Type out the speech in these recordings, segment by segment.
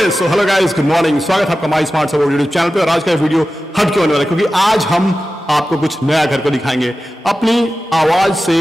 So hello guys good morning स्वागत है आपका my smart support YouTube channel पे। और आज का वीडियो हट क्यों होने वाला है, क्योंकि आज हम आपको कुछ नया करके दिखाएँगे। अपनी आवाज़ से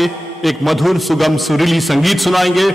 एक मधुर सुगम सुरीली संगीत सुनाएँगे।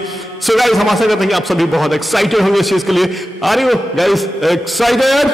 सो गाइस हम आशा करते हैं कि आप सभी बहुत एक्साइटेड होंगे इस चीज़ के लिए। आ रही हो guys excited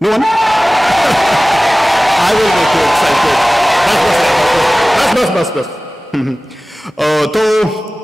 no one I will make you excited बस बस बस बस बस तो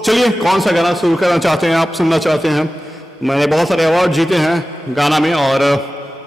चलिए, कौन सा गाना शुरू करना चाहते हैं, आप सुनना चाहते हैं? मैंने बहुत सारे अवार्ड जीते हैं गाना में और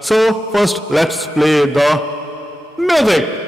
so first let's play the music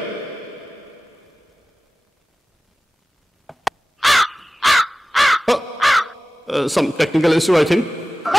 think.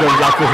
Don't laugh at.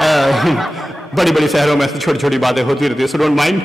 Uh, बड़ी बड़ी शहरों में ऐसी छोटी छोटी बातें होती रहती है so don't mind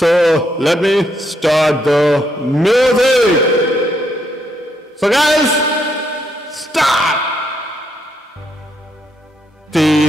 so let me start the music So guys,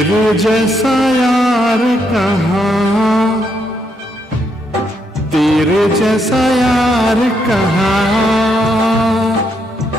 तेरे जैसा यार कहाँ तेरे जैसा यार कहाँ।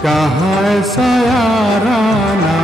कहाँ ऐसा याराना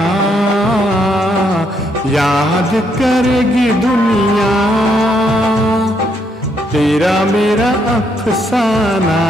याद करेगी दुनिया। तेरा मेरा अफसाना।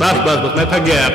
बस बस बस मैं थक गया।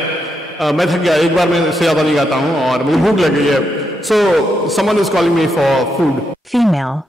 अ, मैं थक गया। एक बार मैं इससे ज़्यादा नहीं गाता हूँ और मुझे भूख लग गई है। So someone is calling me for food female,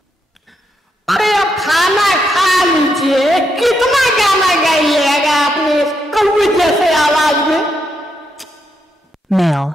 अरे अब खाना खा लीजिए। कितना गाना गाइएगा अपने कौवे जैसे आवाज़ में? Male,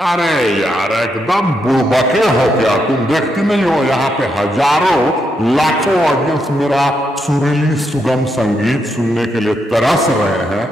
अरे यार एकदम बुड़बके हो क्या? तुम देखती नहीं हो यहाँ पे हज़ारों लाखों ऑडियंस मेरा सुरीली सुगम संगीत सुनने के लिए तरस रहे हैं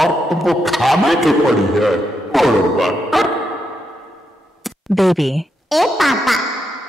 और तुमको खाने की पड़ी है। बुड़बक। Baby, ए पापा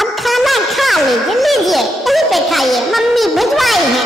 अब खाना खा लीजिए लीजिए यहीं पे खाइए मम्मी भिजवाई है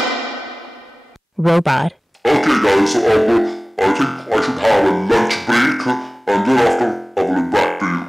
robot, Okay guys, so I, will, I think I should have a lunch break and then after I will be back to you.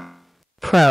pro,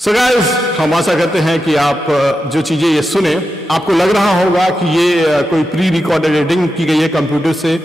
so guys हम आशा करते हैं कि आप जो चीज़ें ये सुने आपको लग रहा होगा कि ये कोई प्री रिकॉर्डेड एडिटिंग की गई है कंप्यूटर से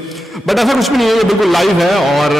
बट ऐसा कुछ भी नहीं है ये बिल्कुल लाइव है और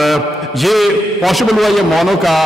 ये पॉसिबल हुआ ये मोनो का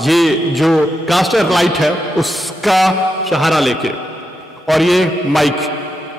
ये जो कास्टर लाइट है, उसका सहारा लेके। और ये माइक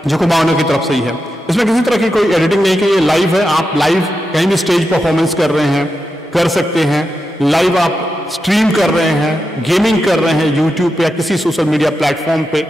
जो कि की तरफ़ से ही है। इसमें किसी तरह की कोई एडिटिंग नहीं की, ये लाइव है। आप लाइव कहीं भी स्टेज परफॉर्मेंस कर रहे हैं, कर सकते हैं। लाइव आप स्ट्रीम कर रहे हैं गेमिंग कर रहे हैं यूट्यूब पे या किसी सोशल मीडिया प्लेटफॉर्म पे।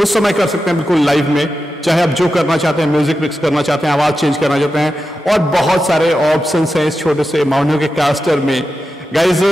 उस समय कर सकते हैं बिल्कुल लाइव में। चाहे आप जो करना चाहते हैं म्यूज़िक मिक्स करना चाहते हैं, आवाज़ चेंज करना चाहते हैं। और बहुत सारे ऑप्शन हैं इस छोटे से माउनियो के कास्टर में। Guys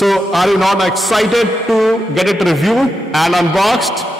so are you not excited to get it review and unboxed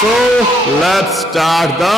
So, let's start the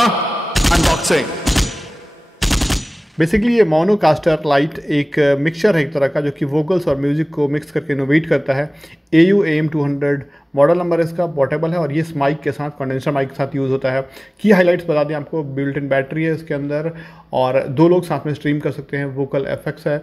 unboxing. Basically ये मोनोकास्टर लाइट एक मिक्सचर है एक तरह का, जो कि वोकल्स और म्यूज़िक को मिक्स करके इनोवेट करता है A U M two hundred model number इसका पोर्टेबल है और ये इस माइक के साथ कंडेंसर माइक के साथ यूज़ होता है। की हाइलाइट्स बता दें आपको बिल्ट इन बैटरी है इसके अंदर और दो लोग साथ में स्ट्रीम कर सकते हैं वोकल एफेक्ट्स है।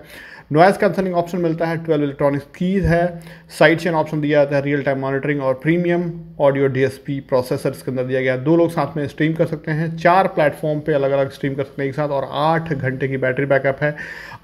नॉइस कैंसलिंग ऑप्शन मिलता है 12 इलेक्ट्रॉनिक्स कीज है। साइड चेन ऑप्शन दिया जाता है रियल टाइम मॉनिटरिंग और प्रीमियम ऑडियो डीएसपी प्रोसेसर इसके अंदर दिया गया है। दो लोग साथ में स्ट्रीम कर सकते हैं, चार प्लेटफॉर्म पे अलग अलग स्ट्रीम कर सकते हैं एक साथ और आठ घंटे की बैटरी बैकअप है।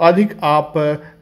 अधिक आप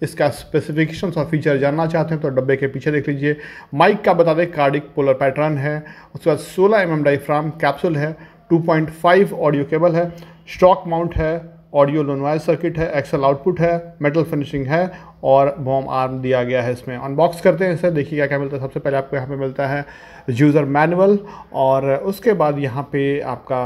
इसका स्पेसिफिकेशन और फीचर जानना चाहते हैं तो डब्बे के पीछे देख लीजिए। माइक का बता दें कार्डिक पोलर पैटर्न है, उसके बाद सोलह एम एम डाइफ्राम कैप्सूल है 2.5 ऑडियो केबल है, स्टॉक माउंट है, ऑडियो लोनवाइज सर्किट है, एक्सल आउटपुट है, मेटल फिनिशिंग है और बॉम आर्म दिया गया है इसमें। अनबॉक्स करते हैं इसे, देखिए क्या क्या मिलता है। सबसे पहले आपको यहाँ पे मिलता है यूज़र मैनुअल और उसके बाद यहाँ पे आपका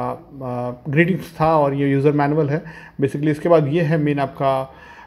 ग्रीटिंग्स था और ये यूज़र मैनुअल है। बेसिकली इसके बाद ये है मेन आपका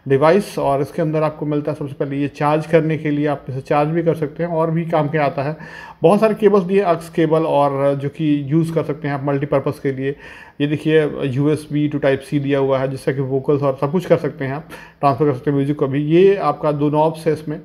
डिवाइस और इसके अंदर आपको मिलता है सबसे पहले ये चार्ज करने के लिए आप इसे चार्ज भी कर सकते हैं और भी काम के आता है। बहुत सारे केबल्स दिए, अक्स केबल और जो कि यूज़ कर सकते हैं आप मल्टीपर्पज़ के लिए। ये देखिए U S B to type C दिया हुआ है, जिससे कि वोकल्स और सब कुछ कर सकते हैं आप ट्रांसफ़र कर सकते हैं म्यूज़िक को भी। ये आपका दो नॉब्स है इसमें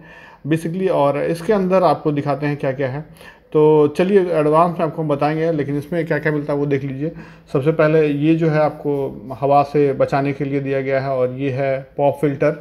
बेसिकली और इसके अंदर आपको दिखाते हैं क्या क्या है। तो चलिए एडवांस में आपको हम बताएँगे, लेकिन इसमें क्या क्या मिलता है वो देख लीजिए। सबसे पहले ये जो है आपको हवा से बचाने के लिए दिया गया है, और ये है पॉप फ़िल्टर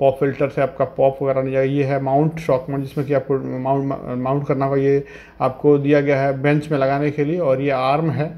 पॉप फ़िल्टर से आपका पॉप वगैरह नहीं जाएगा। ये है माउंट शॉक माउंट जिसमें कि आपको माउंट माउंट करना होगा ये आपको दिया गया है बेंच में लगाने के लिए, और ये आर्म है।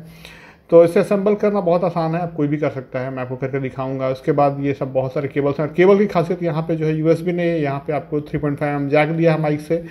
तो इसे असेंबल करना बहुत आसान है, आप कोई भी कर सकता है, मैं आपको करके दिखाऊँगा। उसके बाद ये सब बहुत सारे केबल्स हैं। केबल की खासियत यहाँ पे जो है यूएसबी ने, यहाँ पे आपको 3.5 पॉइंट जैक दिया है माइक से।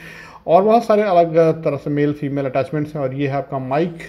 और बहुत सारे अलग तरह से मेल फीमेल अटैचमेंट्स हैं और ये है आपका माइक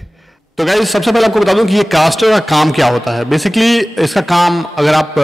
तो गाइज़ सबसे पहले आपको बता दूँ कि ये कास्टर का काम क्या होता है। बेसिकली इसका काम अगर आप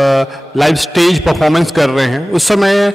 लाइव स्टेज परफॉर्मेंस कर रहे हैं, उस समय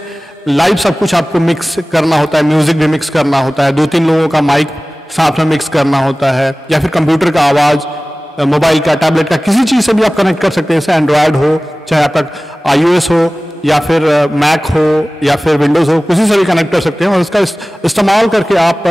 लाइव सब कुछ आपको मिक्स करना होता है म्यूज़िक भी मिक्स करना होता है दो तीन लोगों का माइक साथ में मिक्स करना होता है, या फिर कंप्यूटर का आवाज़ मोबाइल का टैबलेट का, किसी चीज़ से भी आप कनेक्ट कर सकते हैं, जैसे एंड्रॉयड हो, चाहे आपका आईओएस हो या फिर मैक हो या फिर विंडोज़ हो किसी से भी कनेक्ट कर सकते हैं और इसका इस्तेमाल करके आप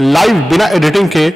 लाइव बिना एडिटिंग के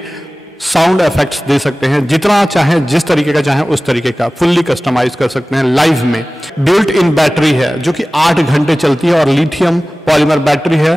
साउंड इफेक्ट्स दे सकते हैं। जितना चाहें, जिस तरीके का चाहें, उस तरीके का फुल्ली कस्टमाइज कर सकते हैं लाइव में। बिल्ट इन बैटरी है, जो कि आठ घंटे चलती है और लिथियम पॉलीमर बैटरी है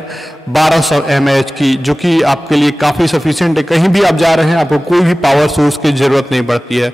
1200 सौ की, जो कि आपके लिए काफ़ी सफिशियंट है। कहीं भी आप जा रहे हैं, आपको कोई भी पावर सोर्स की ज़रूरत नहीं पड़ती है।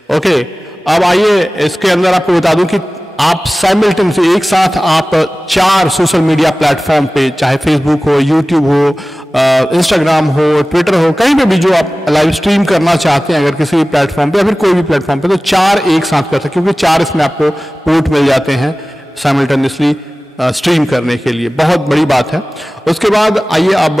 ओके अब आइए, इसके अंदर आपको बता दूँ कि आप साइमल्टेनियस एक साथ आप चार सोशल मीडिया प्लेटफॉर्म पे, चाहे फेसबुक हो यूट्यूब हो इंस्टाग्राम हो ट्विटर हो, कहीं पे भी जो आप लाइव स्ट्रीम करना चाहते हैं, अगर किसी भी प्लेटफॉर्म पे या फिर कोई भी प्लेटफॉर्म पे तो चार एक साथ कर सकते क्योंकि चार इसमें आपको पोर्ट मिल जाते हैं साइमल्टेनियसली स्ट्रीम करने के लिए। बहुत बड़ी बात है। उसके बाद आइए अब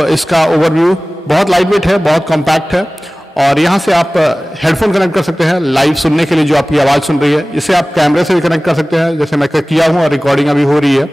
इसका ओवरव्यू बहुत लाइट वेट है, बहुत कॉम्पैक्ट है। और यहाँ से आप हेडफोन कनेक्ट कर सकते हैं लाइव सुनने के लिए जो आपकी आवाज़ सुन रही है। इसे आप कैमरे से भी कनेक्ट कर सकते हैं, जैसे मैं किया हूँ और रिकॉर्डिंग अभी हो रही है।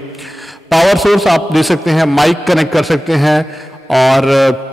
पावर सोर्स आप दे सकते हैं माइक कनेक्ट कर सकते हैं और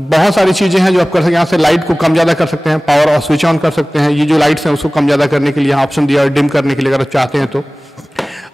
बहुत सारी चीज़ें हैं जो आप कर सकते हैं। यहाँ से लाइट को कम ज़्यादा कर सकते हैं पावर और स्विच ऑन कर सकते हैं। ये जो लाइट्स हैं उसको कम ज़्यादा करने के लिए ऑप्शन दिया और डिम करने के लिए अगर चाहते हैं तो।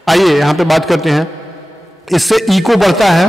आइए यहाँ पे बात करते हैं। इससे इको बढ़ता है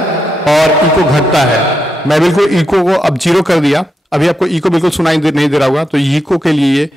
और इको घटता है। मैं बिल्कुल इको को अब ज़ीरो कर दिया। अभी आपको इको बिल्कुल सुनाई नहीं दे रहा होगा तो इको के लिए ये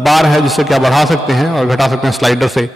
बार है जिससे क्या बढ़ा सकते हैं और घटा सकते हैं स्लाइडर से।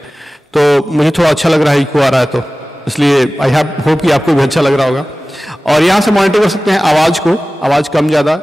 तो मुझे थोड़ा अच्छा लग रहा है इको आ रहा है तो इसलिए आई हैव होप कि आपको भी अच्छा लग रहा होगा। और यहाँ से मॉनिटर कर सकते हैं आवाज़ को आवाज़ कम ज़्यादा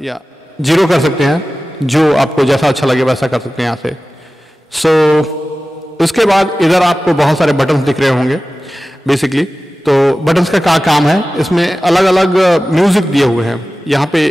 या ज़ीरो कर सकते हैं जो आपको जैसा अच्छा लगे वैसा कर सकते हैं यहाँ से। सो so, उसके बाद इधर आपको बहुत सारे बटन दिख रहे होंगे बेसिकली तो बटन्स का क्या काम है? इसमें अलग अलग म्यूज़िक दिए हुए हैं। यहाँ पे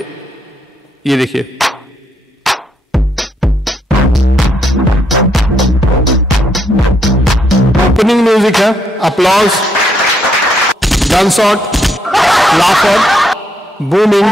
ये देखिए। ओपनिंग म्यूज़िक है applause gun shot laughter booming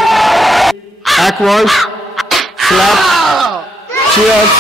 awkward slap cheers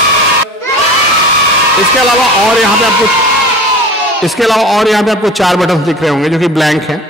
इसके अलावा और यहाँ पे आपको इसके अलावा और यहाँ पे आपको चार बटन दिख रहे होंगे जो कि ब्लैंक हैं।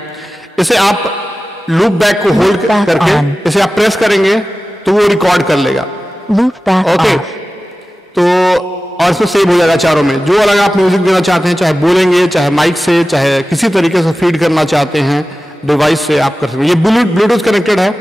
इसे आप लूप बैक को होल्ड करके इसे आप प्रेस करेंगे। तो वो रिकॉर्ड कर लेगा। ओके तो और इसमें सेव हो जाएगा चारों में। जो अलग आप म्यूज़िक देना चाहते हैं चाहे बोलेंगे चाहे माइक से चाहे किसी तरीके से फ़ीड करना चाहते हैं डिवाइस से आप कर सकते हैं। ये ब्लूटूथ कनेक्टेड है।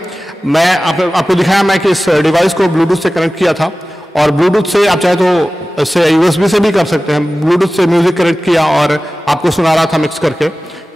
मैं आप, आपको दिखाया मैं कि इस डिवाइस को ब्लूटूथ से कनेक्ट किया था। और ब्लूटूथ से आप चाहे तो इससे यूएसबी से भी कर सकते हैं। ब्लूटूथ से म्यूज़िक कनेक्ट किया और आपको सुना रहा था मिक्स करके।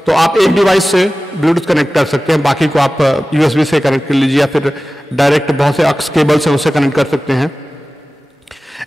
तो आप एक डिवाइस से ब्लूटूथ कनेक्ट कर सकते हैं, बाकी को आप यूएसबी से कनेक्ट कर लीजिए या फिर डायरेक्ट बहुत से अक्स केबल से उससे कनेक्ट कर सकते हैं।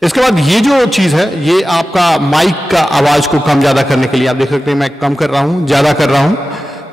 इसके बाद ये जो चीज़ है, ये आपका माइक का आवाज़ को कम ज़्यादा करने के लिए आप देख सकते हैं, मैं कम कर रहा हूँ, ज़्यादा कर रहा हूँ।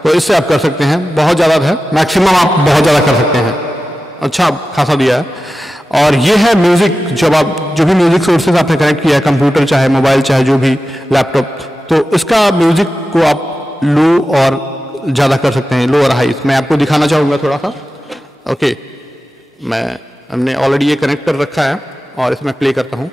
तो इससे आप कर सकते हैं, बहुत ज़्यादा है मैक्सिमम आप बहुत ज़्यादा कर सकते हैं। अच्छा खासा दिया है। और ये है म्यूज़िक जब आप, जो भी म्यूज़िक सोर्सेज आपने कनेक्ट किया है कंप्यूटर चाहे मोबाइल चाहे जो भी लैपटॉप तो इसका म्यूज़िक को आप लो और ज़्यादा कर सकते हैं लो और हाई मैं आपको दिखाना चाहूँगा थोड़ा सा। ओके मैं, हमने ऑलरेडी ये कनेक्ट कर रखा है और इसमें प्ले करता हूँ।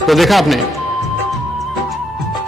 तो देखा आपने,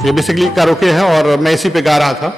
ये बेसिकली कारोके है और मैं इसी पे गा रहा था।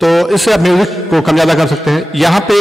तो इससे आप म्यूज़िक को कम ज़्यादा कर सकते हैं। यहाँ पे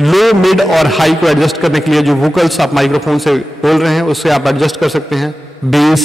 लो मिड और हाई को एडजस्ट करने के लिए जो वोकल्स आप माइक्रोफोन से बोल रहे हैं उससे आप एडजस्ट कर सकते हैं। बेस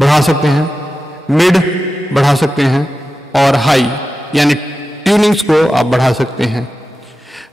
बढ़ा सकते हैं मिड बढ़ा सकते हैं और हाई यानी ट्यूनिंग्स को आप बढ़ा सकते हैं।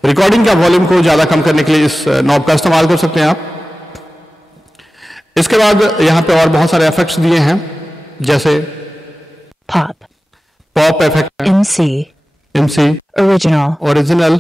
रिकॉर्डिंग का वॉल्यूम को ज़्यादा कम करने के लिए इस नॉब का इस्तेमाल कर सकते हैं आप। इसके बाद यहाँ पे और बहुत सारे इफेक्ट्स दिए हैं जैसे pop, pop effect MC, MC original, original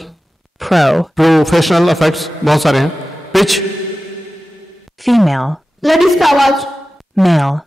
pro, professional effects बहुत सारे हैं। पिच female, लेडीज़ का आवाज़। Male,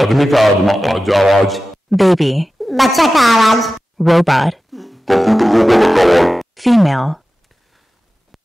आदमी का आज आवाज़। Baby, बच्चा का आवाज़। Robot. Female.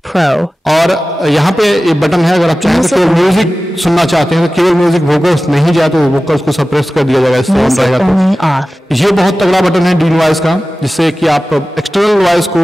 Pro. और यहाँ पे ये बटन है अगर आप चाहें तो केवल म्यूज़िक सुनना चाहते हैं तो केवल म्यूज़िक वोकल्स नहीं जाए तो वोकल्स को सप्रेस कर दिया जाएगा इससे रहेगा तो। ये बहुत तगड़ा बटन है डी वॉइस का जिससे कि आप एक्सटर्नल वॉइस को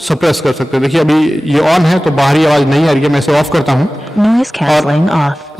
सप्रेस कर सकते हैं। देखिए अभी ये ऑन है तो बाहरी आवाज़ नहीं आ रही है मैं इसे ऑफ़ करता हूँ.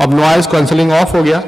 अब नॉइज़ कैंसलिंग ऑफ़ हो गया।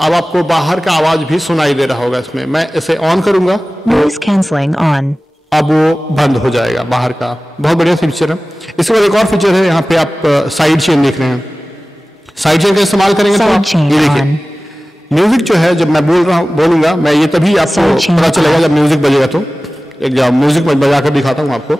अब आपको बाहर का आवाज़ भी सुनाई दे रहा होगा इसमें। मैं इसे ऑन करूँगा। Noise cancelling on. अब वो बंद हो जाएगा बाहर का। बहुत बढ़िया फीचर है। इसके बाद एक और फीचर है यहाँ पे आप साइड चेन देख रहे हैं। साइड चेन का इस्तेमाल करेंगे तो आप ये देखिए। म्यूज़िक जो है जब मैं बोल रहा हूँ बोलूँगा मैं ये तभी आपको पता चलेगा जब म्यूज़िक बजेगा तो। एक म्यूज़िक मैं बजा कर दिखाता हूँ आपको।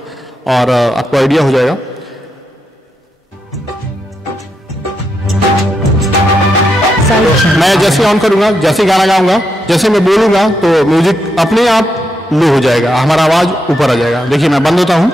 और आपको आइडिया हो जाएगा। मैं जैसे ऑन करूँगा जैसे गाना गाऊँगा जैसे मैं बोलूँगा तो म्यूज़िक अपने आप लो हो जाएगा हमारा आवाज़ ऊपर आ जाएगा। देखिए मैं बंद होता हूँ।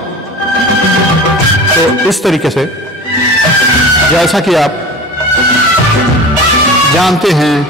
तो इस तरीके से जैसा कि आप जानते हैं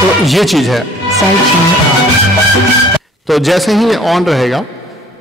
तो ये चीज़ है. तो जैसे ही ये ऑन रहेगा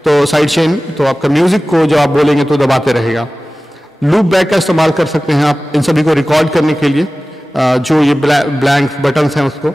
तो साइड चेन तो आपका म्यूज़िक को जब आप बोलेंगे तो दबाते रहेगा। लूप बैक का इस्तेमाल कर सकते हैं आप इन सभी को रिकॉर्ड करने के लिए जो ये ब्लैंक बटन्स हैं उसको।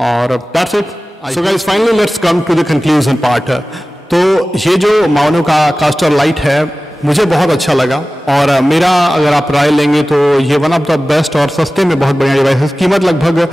और that's it so guys finally let's come to the conclusion part तो ये जो मानो का कास्टर लाइट है मुझे बहुत अच्छा लगा। और मेरा अगर आप राय लेंगे तो ये वन ऑफ़ द बेस्ट और सस्ते में बहुत बढ़िया डिवाइस है कीमत लगभग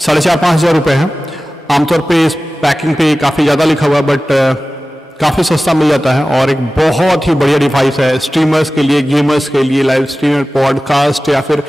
साढ़े चार पाँच हज़ार रुपये है। आमतौर पे इस पैकिंग पे काफ़ी ज़्यादा लिखा हुआ है बट काफ़ी सस्ता मिल जाता है और एक बहुत ही बढ़िया डिवाइस है स्ट्रीमर्स के लिए गेमर्स के लिए लाइव स्ट्रीमर पॉडकास्ट या फिर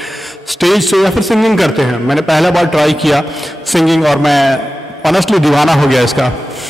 स्टेज से या फिर सिंगिंग करते हैं। मैंने पहला बार ट्राई किया सिंगिंग और मैं ऑनेस्टली दीवाना हो गया इसका।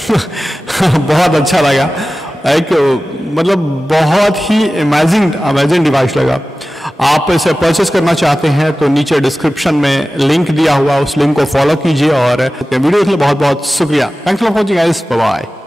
बहुत अच्छा लगा। एक मतलब बहुत ही अमेजिंग अमेजिंग डिवाइस लगा। आप इसे परचेस करना चाहते हैं तो नीचे डिस्क्रिप्शन में लिंक दिया हुआ उस लिंक को फॉलो कीजिए और वीडियो के लिए बहुत बहुत शुक्रिया थैंक्स फॉर वॉचिंग बाय